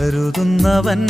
കരുതുന്നവൻ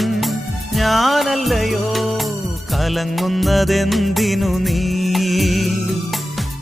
ഞാനല്ലയോ? കലങ്ങുന്നതെന്തിനു നീ?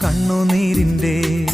കണ്ണുനീരിന്റെ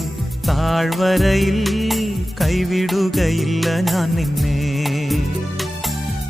താഴ്വരയിൽ കൈവിടുകയില്ല ഞാൻ നിന്നെ.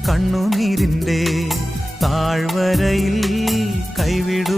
കണ്ണുനീരിന്റെ താഴ്വരയിൽ കൈവിടുകയില്ല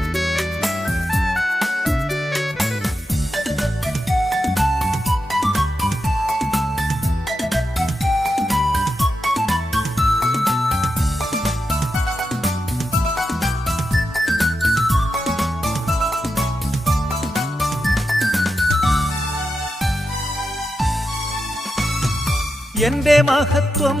എന്റെ മഹത്വം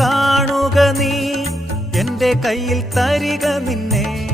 കാണുക നീ. എന്റെ കയ്യിൽ തരിക നിന്നെ.